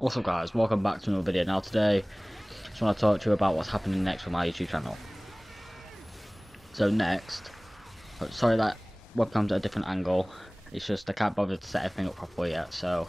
What's up guys, welcome back to another video. Now today, I just want to talk to you about what's happening next with my YouTube channel. So next, oh, sorry that webcam's at a different angle, it's just I can't bother to set everything up properly yet, so...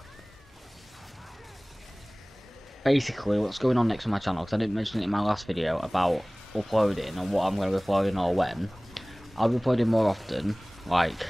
Basically, what's going on next on my channel, because I didn't mention it in my last video about uploading and what I'm going to be uploading or when. I'll be uploading more often, like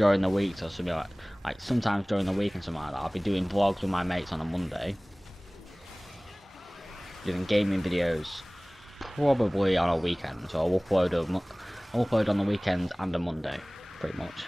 during the week or something like like sometimes during the week and something like that. I'll be doing vlogs with my mates on a Monday. Doing gaming videos probably on a weekend. So I'll upload them I'll upload on the weekends and a Monday, pretty much.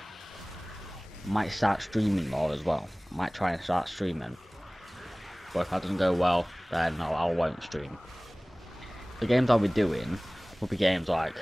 Might start streaming more as well. Might try and start streaming. But if that doesn't go well, then I'll, I won't stream. The games I'll be doing will be games like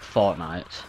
Fortnite,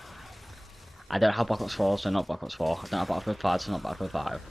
I don't have Black Ops 4, so not Black Ops 4. I don't have Battlefield 5, so not Battlefield 5.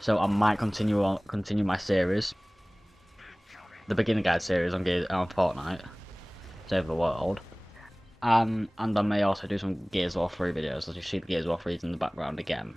So I might continue on, continue my series, the beginner guide series on, Gears, on Fortnite, Save the World. Um, and I may also do some Gears War 3 videos, as you see the Gears War 3 in the background again.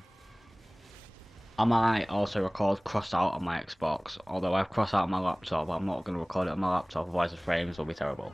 I might also record Crossout on my Xbox, although I've Crossout on my laptop, but I'm not going to record it on my laptop, otherwise the frames will be terrible.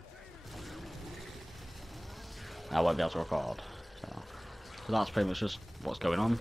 I won't be able to record. So, so that's pretty much just what's going on.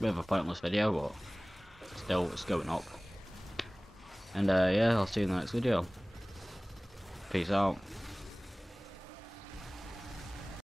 Bit of a pointless video, but still it's going up. And uh, yeah, I'll see you in the next video. Peace out.